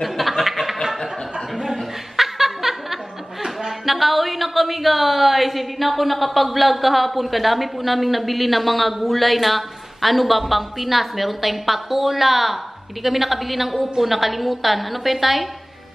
Nakauwi na kami guys. Hindi na ako nakapag-vlog kahapon. Kadami po naming nabili ng mga gulay na ano ba pang Pinas. Meron tayong patola. Hindi kami nakabili ng upo. Nakalimutan. Ano pa yun tayo?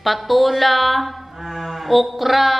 Patola. Ah, Okra.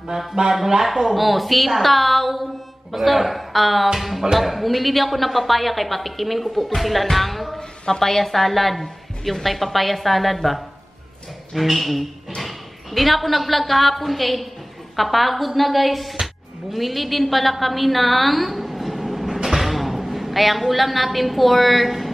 ba- ba- balato. Oh, sitaw. Basta, um, bumili din ako ng papaya kay patikimin ko po po sila ng papaya salad. Yung tay papaya salad ba? Ayan, mm. Hindi na ako nag-vlog kahapon kay kapagod na guys. Bumili din pala kami ng kaya ang ulam natin for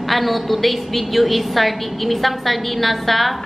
ano today's video is sardi ginisang sardina sa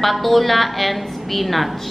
patola and spinach.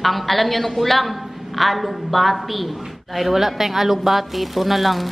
Ang alam niyo nung kulang, alugbati. Dahil wala tayong alugbati, ito na lang.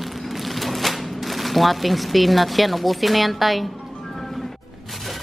Itong ating spinach yan. Ubusin na yan tay.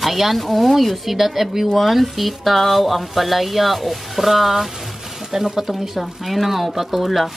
Ayan oh, you see that everyone? Sitaw, ang palaya, okra. At ano pa tong isa? Ayan na nga oh, patola.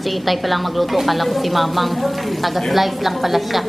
Si Itay pa lang magluto. Kala ko si Mamang. Taga-slice lang pala siya.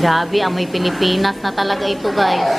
Grabe, amoy Pilipinas na talaga ito guys.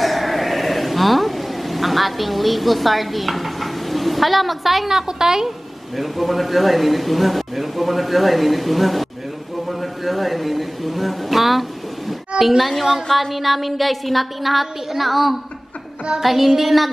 Huh? Ang ating Ligo sardine. Hala, magsaing na ako, Tay. Meron pa man ininit ko na. Meron pa man ininit ko na. Meron pa man natira, ininit ko na. Ha? Tingnan nyo ang kanin namin, guys. Hinati na hati na, oh. Kaya hindi nag...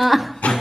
Ha?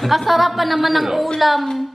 Kasarap pa naman ng ulam.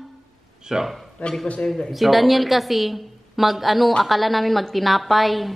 So. Sabi ko sa'yo guys. Si Daniel kasi, mag, ano, akala namin magtinapay.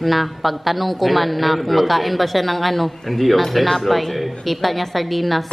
Na, pagtanong ko man na kung magkain ba siya ng ano, okay, tinapay. Kita niya sardinas.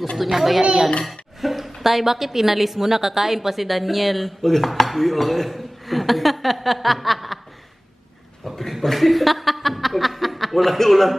Gusto niya ba yan? Tay, bakit inalis mo na? Kakain pa si Daniel. Okay. Okay. Papikit pa rin. Wala yung ulam.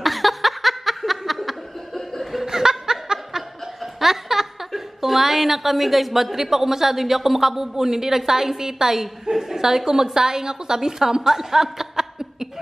Kumain na kami guys. Bad trip ako masyado. Hindi ako makabubun. Hindi nagsaing si Itay. Sabi ko magsaing ako. Sabi tama lang kami.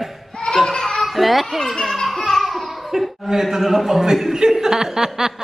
Ang ito na lang papikit.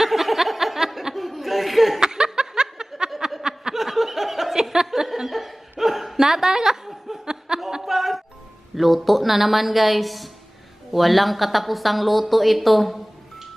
Natalaga. Luto na naman guys. Walang katapusang luto ito.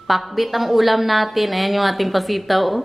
Pakbit ang ulam natin. Ayan yung ating pasitaw. Oh.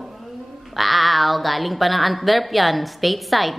Wow, galing pa ng Antwerpian, stateside.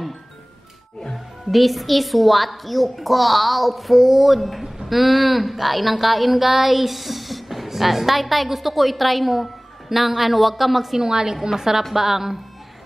This is what you call food. Mm, kain ng kain guys. Ka- tay, tay, gusto ko i-try mo ng ano, wag kang magsinungaling kung masarap ba ang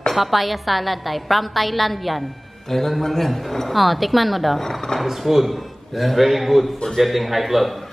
papaya salad, tay. From Thailand yan. Thailand man yan. Oh, tikman mo daw. This food Yeah. is very good for getting high blood.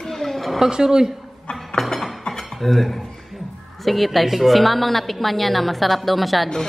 Pag suruy. Ano Sige, tay. Tik- si mamang natikman niya na masarap daw masyado.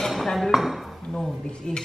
No, this is.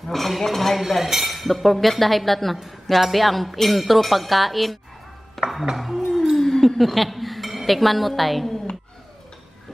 No, forget the high blood. Don't forget the high blood na. Grabe ang intro pagkain. Tikman mo, tay.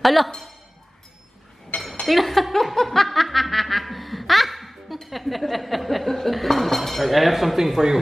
Hala! Tingnan mo. I, I have something for you.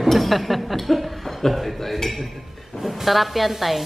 Sarap yan, tay.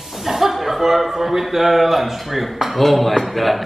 for for with uh, lunch for you. Oh my God.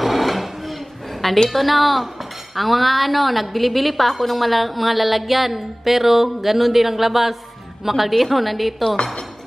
Andito na, oh. Ang mga ano, nagbili-bili pa ako ng mga lalagyan. Pero, ganun din ang labas. Makaldero nandito.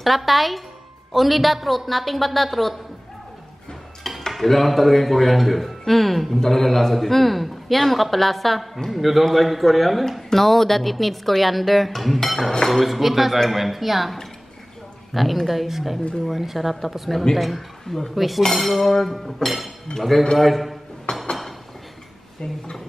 Sarap, tay? Only the truth, nothing but the truth. Kailangan talaga yung coriander. Mm. Yung talaga lasa dito. Mm. Yan ang makapalasa. Hmm? You don't like the coriander? No, that it needs coriander. So it's good It that has- I went. Yeah. Kain guys, kain everyone. Sarap. Tapos meron tayong whisk. Lord. Lagay guys. Thank you.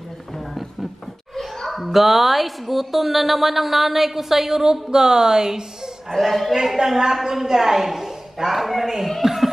Guys, gutom na naman ang nanay ko sa Europe, guys. Alas 3 ng hapon, guys. Tao na eh.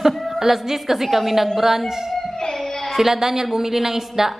Alas 10 kasi kami nag-brunch. Sila Daniel bumili ng isda.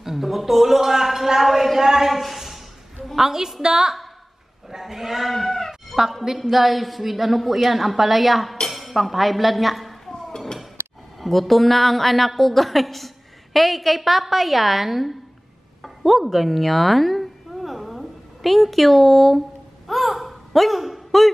Tumutulo ang klaway, guys. Ang isda, Wala na yan. pakbit guys, with ano po yan, ang palaya. Pang high blood nga. Gutom na ang anak ko guys. Hey, kay Papa yan. Huwag ganyan. Thank you. Hoy, hoy.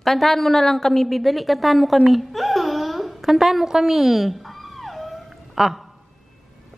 Kantahan mo na lang kami, Bidali. Kantahan mo kami. Kantahan mo kami. Ah.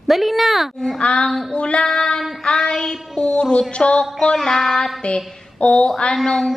Dali na. Kung ang ulan ay puro tsokolate. O anong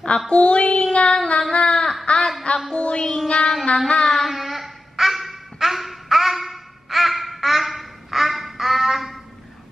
ako'y nga nga nga at ako'y nga nga nga.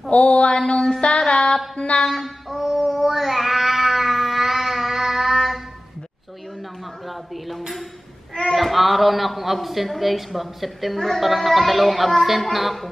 O anong sarap ng So yun na nga, grabe ilang ilang araw na akong absent guys ba. September parang nakadalawang absent na ako.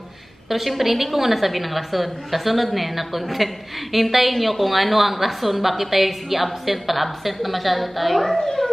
Pero syempre hindi ko muna sabi ng rason. Sa sunod na yan na content. Hintayin nyo kung ano ang rason bakit tayo sige absent. Pala absent na masyado tayo.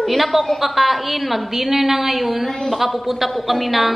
Hindi na po ako kakain. Mag-dinner na ngayon. Baka pupunta po kami ng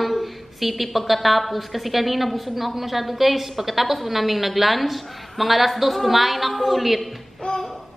city pagkatapos. Kasi kanina busog na ako masyado guys. Pagkatapos po namin nag-lunch, mga alas dos kumain ako ulit.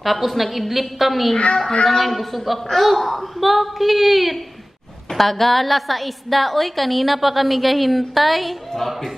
Tapos nag-idlip kami. Hanggang ngayon busog ako. Oh, bakit? Tagala sa isda. Oy, kanina pa kami gahintay. Traffic.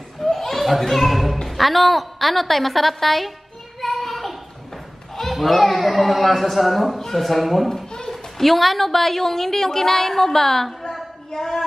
Ah, dito mo. Ano, ano tay? Masarap tay? Marami pa ng lasa sa ano? Sa salmon? Yung ano ba, yung hindi yung kinain mo ba?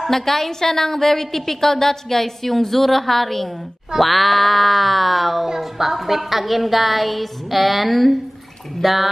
Nagkain siya ng very typical Dutch guys, yung Zura haring. Wow! Pakbit again guys. And the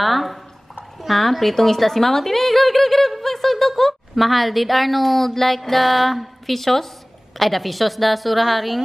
ha, pritong isda si Mama. Tinay, grabe, grabe, grabe, pagsagda ko. Mahal, did Arnold like the fishos? Ay, the fishos, the Zura haring?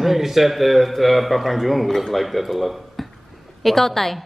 No, you said that uh, Papang June would have liked that a lot. Ikaw, tay.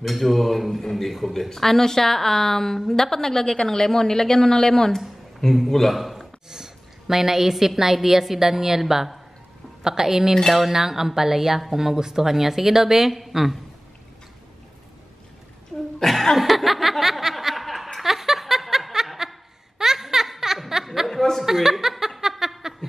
Medyo hindi ko gets. Ano siya, um, dapat naglagay ka ng lemon. Nilagyan mo ng lemon. Hmm, wala. May naisip na idea si Daniel ba? Pakainin daw ng ampalaya kung magustuhan niya. Sige daw, be. Mm. was quick.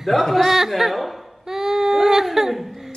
That was snel.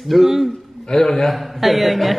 Dude. Ayaw niya. Ayaw niya.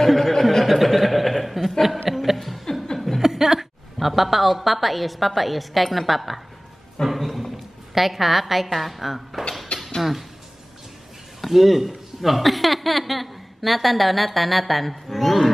oh, papa, oh, papa ears, papa ears. Kaik na papa. Kaik ha, kaik ha. Oh. Mm. Mm. Ah. Nathan daw, Nathan, Nathan. Mm.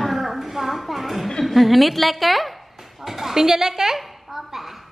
Neat lekker? Vind je lekker?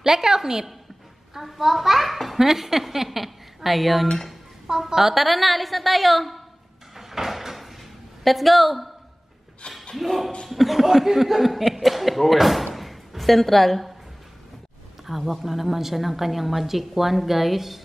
Lekker of niet? Ayaw niya. Oh, tara na, alis na tayo. Let's go. Go away. Central. Hawak na naman siya ng kanyang magic wand, guys.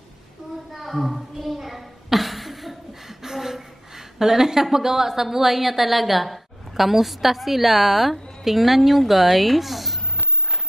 Wala na siyang magawa sa buhay niya talaga. Kamusta sila? Tingnan nyo, guys.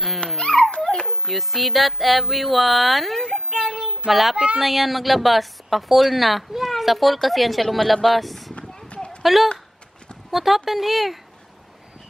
Mm. You see that, everyone? Malapit na yan maglabas. Pa-fall na. Sa fall kasi yan siya lumalabas. Hala! What happened here?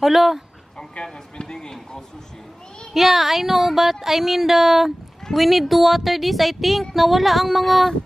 Hala! Some cat has been digging cold sushi. Yeah, I know, but I mean the we need to water this. I think nawala ang mga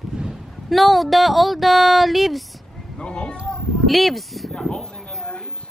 no, the all the leaves. No holes? Leaves. Yeah, holes in the leaves.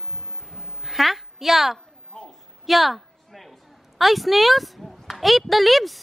Huh? Yeah. Holes. Yeah. Snails. Ay, snails? Ate the leaves?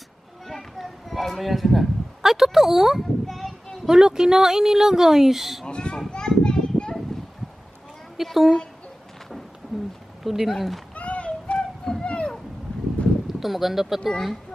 Paano yan sila? Ay, totoo? Wala, kinain nila, guys. Ito. Hmm, Ito din, oh. Ito, maganda pa to, oh.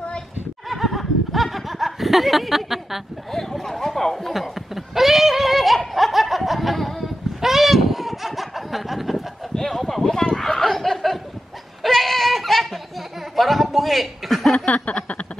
Para kang bungi.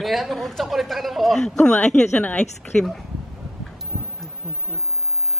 May ano kung chocolate ka na mo. Kumain niya siya ng ice cream.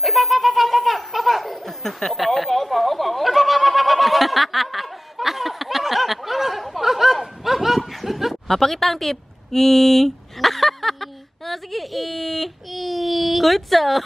Ay, papa, papa, papa, papa. Opa, opa, opa, opa, opa. Mapakita ang tit. I. ah, sige, i. Kutso.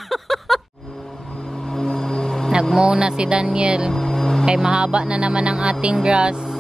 Nagmuna si Daniel. Kay mahaba na naman ang ating grass.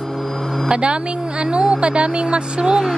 Kadaming ano, kadaming mushroom.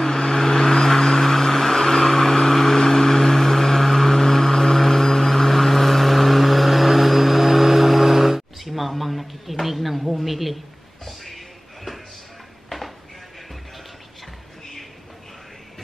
Si mamang nakikinig ng humili.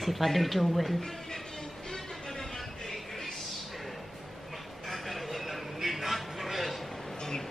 Si Father Joel.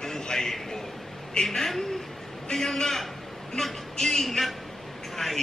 buhay mo. Amen? Kaya nga,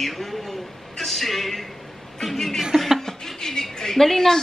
tayo. Kasi, kung hindi tayo makikinig kay Dali na.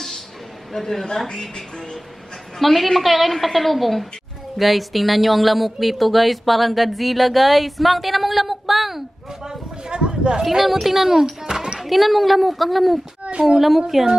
Bibigo at Mamili man kayo kayo ng pasalubong. Guys, tingnan nyo ang lamok dito, guys. Parang Godzilla, guys. Mang, tingnan mong lamok, bang. Tingnan mo, tingnan mo. Tingnan mong lamok, ang lamok. Oh, lamok yan.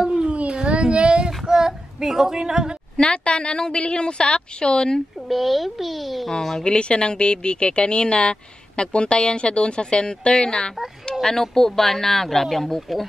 Bi, okay na ang Nathan, anong bilhin mo sa action? Baby. Oh, magbili siya ng baby. Kay kanina, nagpunta yan siya doon sa center na, ano po ba na, grabe ang buko.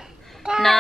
Na,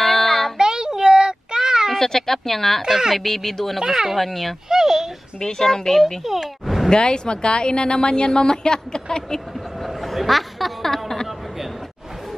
yung sa check up niya nga, tapos may baby doon na gustuhan niya. Bili siya ng baby. Guys, magkain na naman yan mamaya, guys.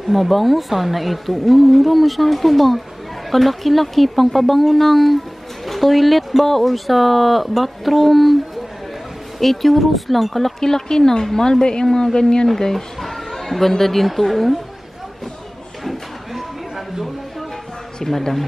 Mabango sana ito. Um, mura masyado ba? Kalaki-laki, pang pabango ng toilet ba or sa bathroom. 8 euros lang, kalaki-laki na. Mahal ba yung mga ganyan, guys? Ganda din to, oh. Si madam.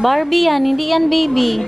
Barbie yan, hindi yan baby.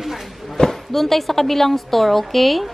Doon tayo sa kabilang store, okay?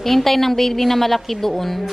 Hintay ng baby na malaki doon.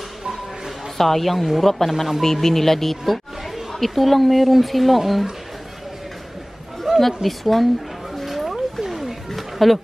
Sayang, mura pa naman ang baby nila dito. Ito lang meron sila, oh. Not this one. Hello.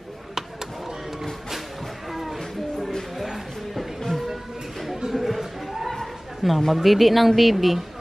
Na, magdidi ng baby.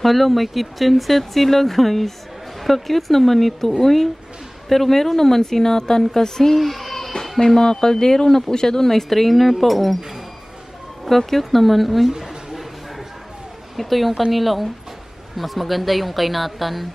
Hala, may kitchen set sila, guys. Ka-cute naman ito, uy. Pero meron naman sinatan kasi. May mga kaldero na po siya doon. May strainer pa, oh. Ka-cute naman, uy. Ito yung kanila, oh. Mas maganda yung kay Nathan.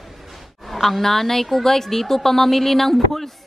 Ang nanay ko, guys, dito pa mamili ng balls.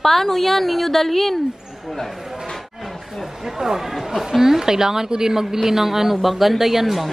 Paano yan ninyo dalhin? Hmm, kailangan ko din magbili ng ano, bang ganda yan, bang.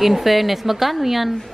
In fairness, magkano yan?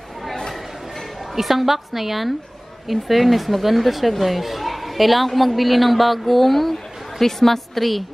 Isang box na yan? In fairness, maganda siya, guys. Kailangan ko magbili ng bagong Christmas tree.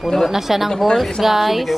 Puno na siya ng balls, guys.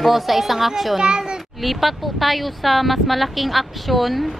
Po sa isang action. Lipat po tayo sa mas malaking action.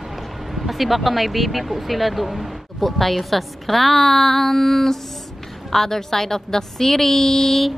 Kasi baka may baby po sila doon. Po tayo sa Scrans. Other side of the city.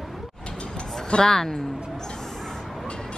Scrans.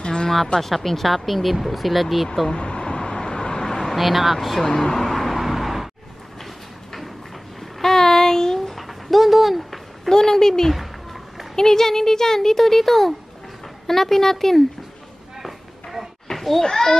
Yung mga pa shopping-shopping din po sila dito. Ngayon ang action. Hi! Doon, doon. Doon ang baby. Hindi dyan, hindi dyan. Dito, dito. Hanapin natin. Oo.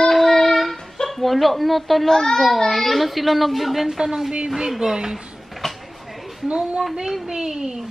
Wala na talaga. Hindi na sila nagbibenta ng baby, guys. No more baby.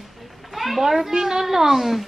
Barbie na lang.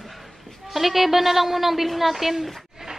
Halika, iba na lang munang bilhin natin.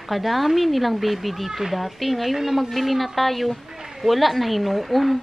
Kadami nilang baby dito dati. Ngayon na magbili na tayo. Wala na hinuon.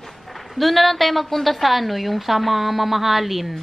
Doon na lang tayo magpunta sa ano, yung sa mga mamahalin.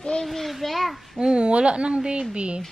Baby bear. Oo, wala nang baby.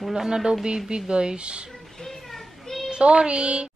Wala na daw baby, guys. Sorry.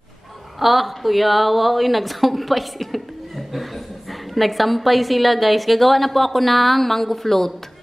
Ah, kuya, wow, eh, nagsampay sila. nagsampay sila, guys. Gagawa na po ako ng mango float.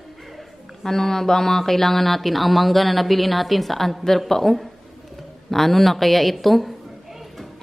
Ano na ba ang mga kailangan natin? Ang mangga na nabili natin sa Antwerp pa, oh. Na ano na kaya ito?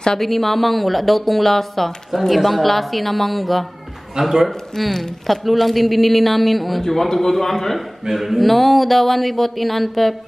Sabi ni mamang, wala daw tong lasa. Saan Ibang nasa- klase na mangga. Antwerp? Hmm, tatlo lang din binili namin, oh. Do you want to go to Antwerp? Meron yun. No, the one we bought in Antwerp.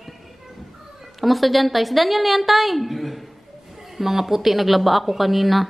Kamusta dyan, Tay? Si Daniel na yan, Tay. Mga puti, naglaba ako kanina.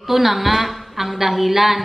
Ito na nga ang dahilan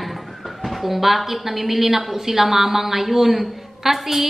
kung bakit namimili na po sila mama ngayon. Kasi,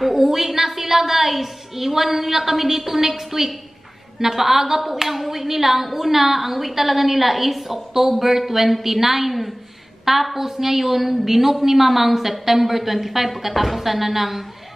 uuwi na sila, guys. Iwan nila kami dito next week. Napaaga po yung uwi nila. Ang una, ang uwi talaga nila is October 29. Tapos ngayon, binook ni mamang September 25 pagkatapos na ng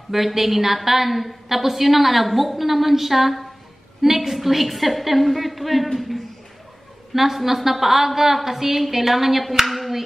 birthday ni Nathan. Tapos yun na nga, nag-book na naman siya next week, September 12. Nas, mas napaaga kasi kailangan niya pong umuwi.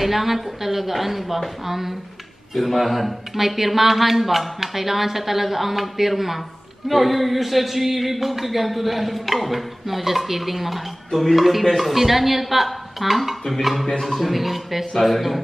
Kailangan po talaga, ano ba, um, Pirmahan. may pirmahan ba na kailangan siya talaga ang magpirma. No, you, you said she rebooked again to the end of October. No, just kidding, mahal. 2 million Si, pesos. si Daniel pa, ha? 2 million pesos 2 yun. million pesos Sayang to. yun.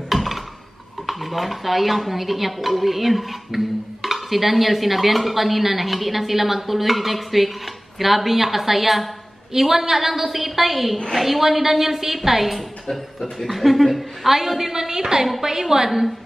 Diba? Sayang kung hindi niya po uwiin. Hmm. Si Daniel, sinabihan ko kanina na hindi na sila magtuloy next week. Grabe niya kasaya. Iwan nga lang daw si Itay eh. Paiwan ni Daniel si Itay. Ayaw din man ni Itay, magpaiwan.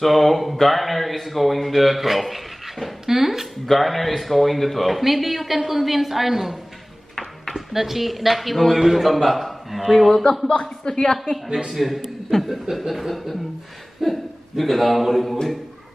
So, Garner is going the 12th. Hmm? Garner is going the 12th. Maybe you can convince Arnold that she that he No, we won't. will come back. We will come back to Yaki. Next year. Hindi, kailangan ko rin umuwi.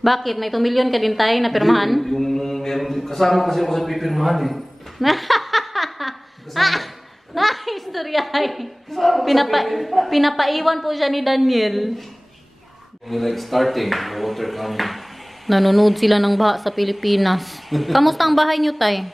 Bakit? May 2 million ka din tayo na pirmahan? Hindi, Yung, meron din. Kasama kasi ako sa pipirmahan eh. ah, ah, istorya. Pinapa, pinapaiwan po siya ni Daniel. Yung like starting, the water coming. Nanonood sila ng baha sa Pilipinas. Kamusta ang bahay niyo, Tay?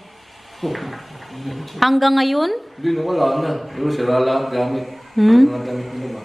Hanggang ngayon? Hindi na wala na. Pero sira lang ang gamit. Hmm? Ano ang gamit nila ba?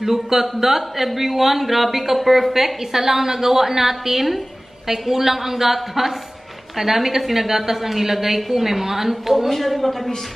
Look at that, everyone. Grabe ka perfect. Isa lang ang nagawa natin. Kay kulang ang gatas. Kadami kasi na gatas ang nilagay ko. May mga ano po. Oo, siya rin matamis.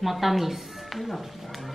Matamis.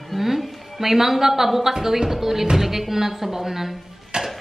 Hmm? May mangga pa. Bukas gawin ko to ulit. Ilagay ko muna sa baunan.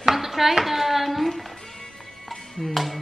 Want to try the, ano? Hmm.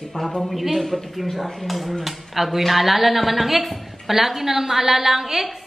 Si Papa mo Sige. yung nagpatikim sa akin ng una. Agoy, naalala naman ang ex. Palagi na lang maalala ang ex.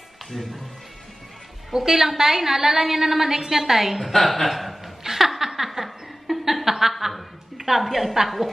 Okay lang, Tay. Naalala niya na naman ex niya, Tay. Grabe ang tawa.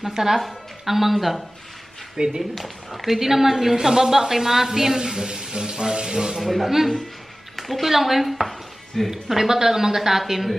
Masarap ang mangga. Pwede na. Pwede naman yung sa baba kay of Mm. Okay lang eh. Pero iba talaga mangga sa atin.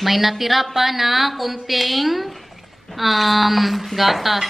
May natira pa na kunting um, gatas.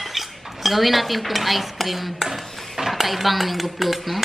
Gawin natin itong ice cream. Kakaibang mango float, no?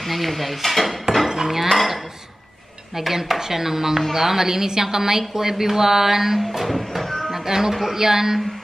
Tignan nyo, guys. Ganyan. Tapos, lagyan po siya ng mangga. Malinis yung kamay ko, everyone. Nag-ano po yan.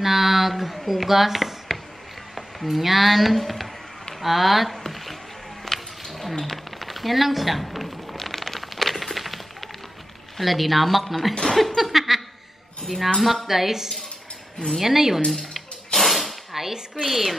Naghugas. Ganyan. At, ano, yan lang siya. Wala, dinamak naman. dinamak, guys. Yan na yun. Ice cream.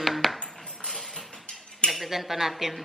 Dagdagan pa natin.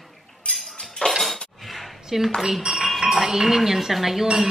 Siyempre, kainin yan siya ngayon.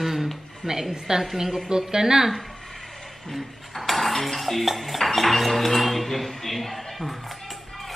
Mm, may instant mango float ka na.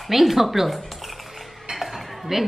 Mango float. Ben.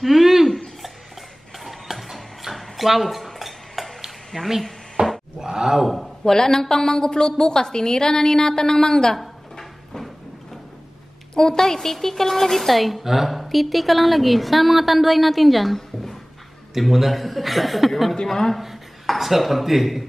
Hmm. Wow. Yummy. Wow! Wala nang pang mango float bukas. Tinira na ni Nata ng mangga. Oh, tay. Titi ka lang lagi, tay. Ha? Titi ka lang lagi. Sa mga tanduay natin dyan. Timuna. You want tea, ma? sa pati.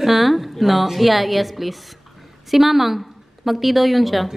Ha? No? Yeah, yes, please. Si Mamang. Magti daw yun siya.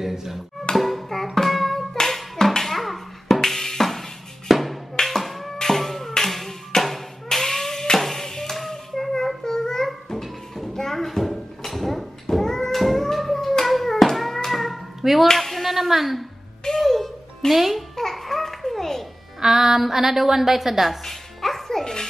We will rock you na naman. Nay? Um, another one bites the dust.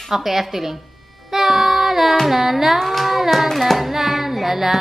Okay, Efteling. La la la la la la la la la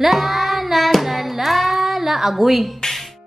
La la la la la Agoy.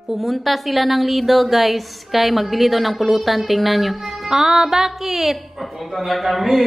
Pumunta sila ng Lido, guys. Kay magbili daw ng pulutan. Tingnan nyo. Ah, bakit? Papunta na kami.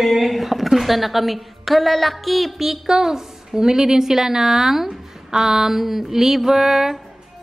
Punta na kami. Kalalaki, pickles. Bumili din sila ng um, liver,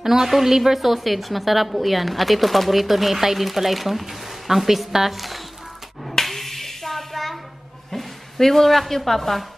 ano nga to? Liver sausage. Masarap po yan. At ito, paborito ni Itay din pala ito. Ang pistache. We will rock you, Papa.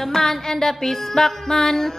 The man and the peace back man.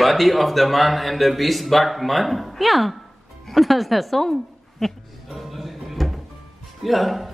Body of the man and the beast back man. Yeah. That's the song. Yeah.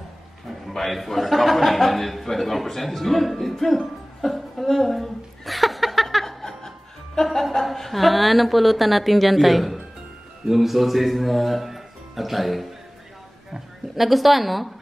Buy it for a company and the 21% is gone. It will. Ah, anong pulutan natin dyan, Tay? Yun. Yung sausage na atay. Nagustuhan mo?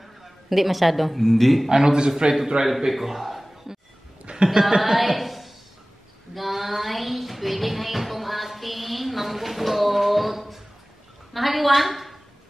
Hindi masyado. Hindi. I'm not afraid to try the pickle. Guys, guys, pwede na itong ating mango float. Mahaliwan?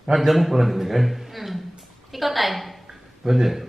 Ah, dyan mo pala nilagay. Hmm. Ikaw, Tay. Pwede.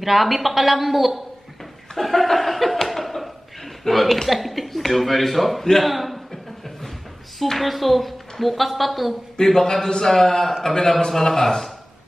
Grabe pa kalambot. What? Excited. Still very soft? Yeah. Super soft. Bukas pa to. Pi, baka doon sa kabila mas malakas.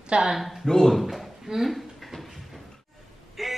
Saan? Doon. Hmm?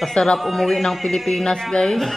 Kasarap umuwi ng Pilipinas, guys.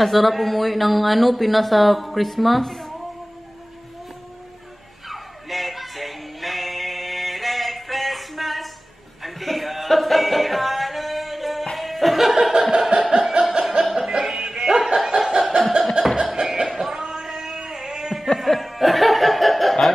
Kasarap umuwi ng ano, Pinas sa Christmas.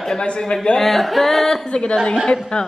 Can I sing like that? Sige daw lang ito.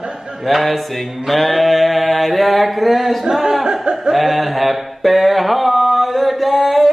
Let's sing Merry Christmas and Happy Holiday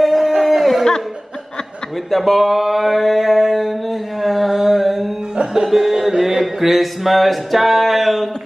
with the boy and, and the Billy Christmas child.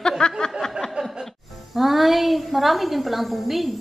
Ay, marami din pala ang tubig.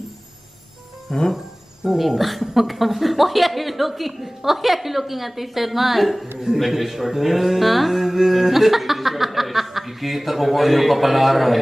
Hmm? Oo. Why are you looking? Why are you looking at this man? Like a short hair. Ha? Kikita ko ko yung kapalaran.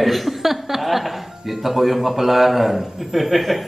Kita ko yung kapalaran.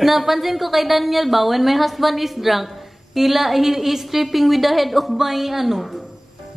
Napansin ko kay Daniel ba, when my husband is drunk, he, la, he is tripping with the head of my, ano,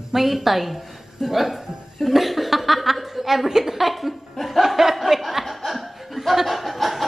my itay. What? every time. Every time.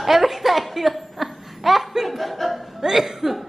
every time you,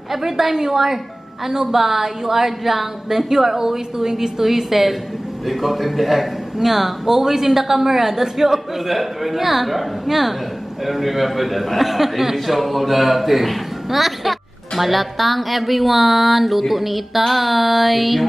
every, every time you are, ano ba, you are drunk, then you are always doing this to head. They caught in the act. Yeah, always in the camera. That's you Was always. that when Yeah, drunk? yeah. I don't remember that. They show all the thing. Malatang everyone, luto ni Itay.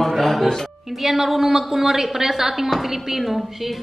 Hindi yan marunong magkunwari pareha sa ating mga Pilipino. She's,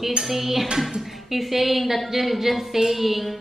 he's saying, he's saying that just, just saying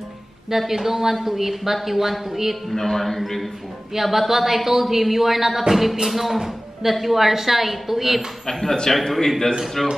that you don't want to eat but you want to eat. No, I'm really full. Yeah, but what I told him, you are not a Filipino. That you are shy to eat. I'm not shy to eat, that's true.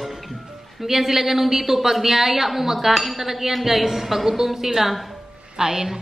Hindi yan sila ganun dito. Pag niyaya mo, magkain talaga yan guys. Pag gutom sila, kain.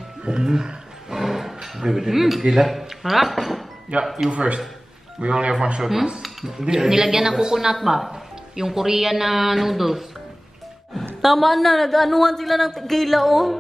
Gila. Harap. Yeah, you first. We only have one shot Hmm? glass. Nilagyan ng coconut ba? Yung Korean na noodles. Tama na, nag-anuhan sila ng tequila, oh.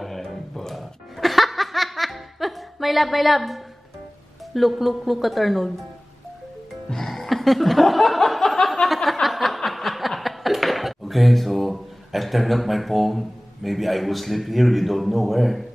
My love, my love. Look, look, look at Arnold. Okay, so I turned up my phone. Maybe I will sleep here. You don't know where.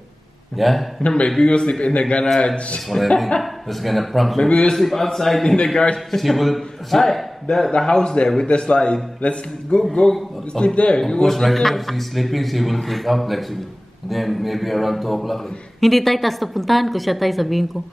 Yeah, Maybe you sleep in the garage. that's what I mean. That's gonna prank. Maybe you sleep outside in the garage. she will. She, Hi, the the house there with the slide. Let's go go sleep Of- there. Of You course, right sleep now she's sleeping. She will wake up like she. Then maybe around two o'clock. Like, Hindi tayo, tas napuntahan ko siya tayo, sabihin ko,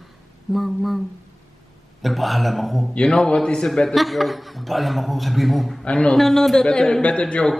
Mang, mang. Nagpaalam ako. You know what is a better joke? Nagpaalam ako. Sabi mo. I know. No, no, that I better will- better joke.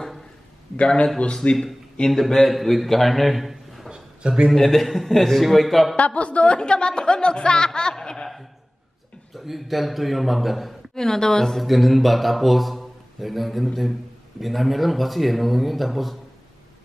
Garnet will sleep in the bed with Garner, Sabi mo. and then she wake up. Tapos doon ka matulog sa You tell to your mom that. You know, tapos, Tapos ganun ba? Tapos, ganun, ganun, ganun. Hindi namin alam kasi, ano yun. Tapos,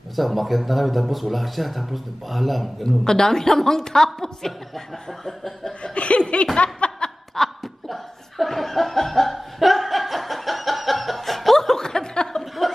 basta umakyat na kami. Tapos wala siya. Tapos nagpaalam. Ganun. kadami namang tapos. Hindi na pa tapos. Puro ka tapos.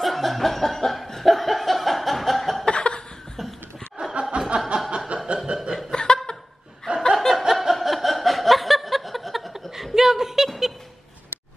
Gabi.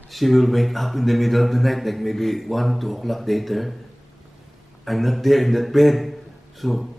She will wake up in the middle of the night, like maybe 1, 2 o'clock later. I'm not there in that bed. So,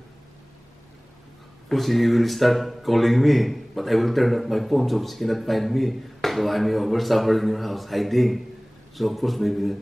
of course, she will start calling me. But I will turn off my phone so she cannot find me. So I'm over somewhere in your house hiding. So of course maybe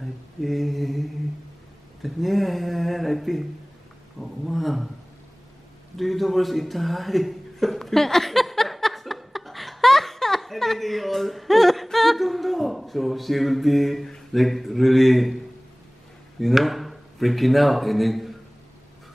I pee. Daniel, I pee. Oh, mom. Do you know where's Itay? and then they all, oh, I don't know. So she will be like really, you know, freaking out. And then,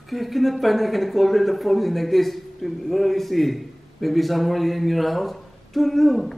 okay, can I find. I can call the is like this. Where is he? Maybe somewhere in your house? Don't know.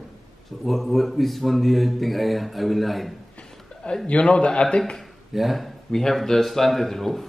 So what, what, which one do you think I, I will hide? Uh, you know the attic? Yeah? We have the slanted roof,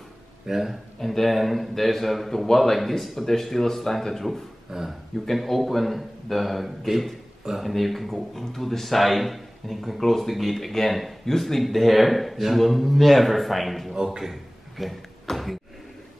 Yeah? and then there's a little wall like this, but there's still a slanted roof. Ah. You can open the gate, Ah. and then you can go into the side, and you can close the gate again. You sleep there, she Yeah. will never find you. Okay. Okay. okay.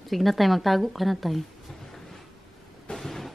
Sige na tayo, magtago ka na tayo.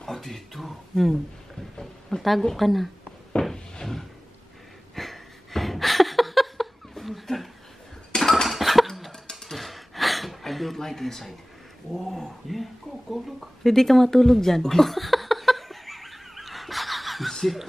Oh, dito. Hmm. Magtago ka na. I built light inside. Oh, yeah, go, go look. Pwede ka matulog dyan. You sit.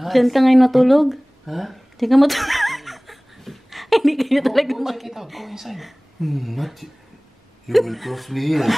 Oh. Diyan ka ngayon matulog? Ha? Diyan ka matulog? Hindi kayo talaga Go mag- check it out. Go inside. Hmm, not y- You will cross me here.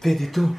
Pwede to.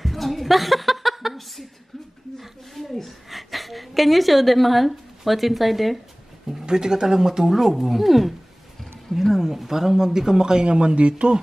Can you show them, mahal? What's inside there? Pwede ka talagang matulog. Hmm. Yan ang, parang mag, di ka makahinga man dito.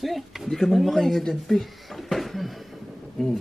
See? Di ka man makahinga dyan, Pi. Hmm.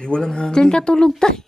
Eh, walang hangin. Diyan ka tulog tayo.